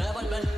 Urban man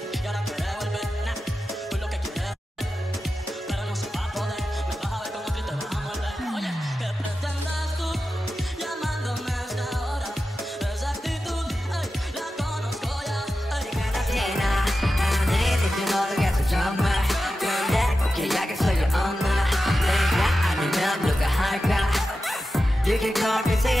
You can call me say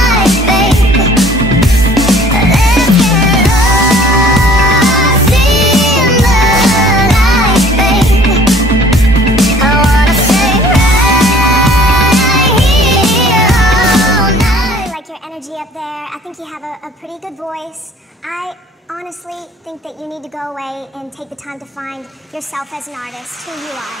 pretty good voice. I honestly think that you need to go away and take the time to find yourself as an artist, who you are.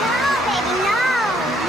No, baby, no.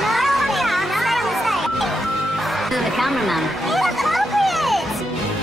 No, baby, no. Stay on the stage. The cameraman. Inappropriate.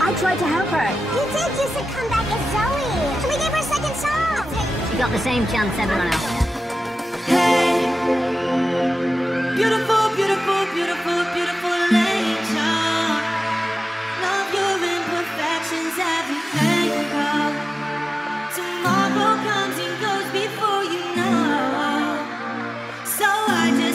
I tried to help her. You did. You said come back as Zoe. Can we give her a second song? She got the same chance everyone else.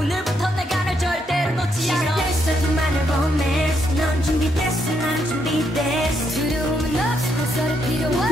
오늘부터 내가 널 절대로 놓지 않아 시작됐어 두만의 romance 넌 준비됐어 난 준비됐어 두려움은 없어 헛소리 필요 없어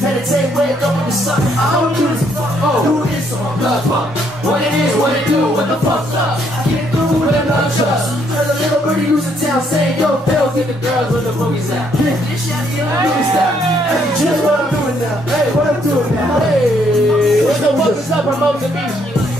Meditate, wake up in the sun. I don't do this for fun. Oh, do this for my blood pump. What it is, what it do, what the fuck's up? I came through with another trust. Heard a little birdie who's in town saying, Yo, Bill, get the girls where the movies at. This shit, you know, do style. Hey, just what I'm doing now. Hey, what I'm doing now. Hey.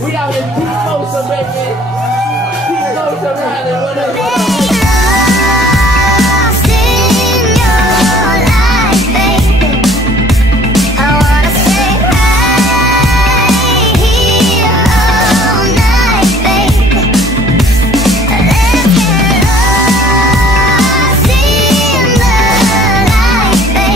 We out in Pete Mosa, baby. Pete Mosa riding, whatever.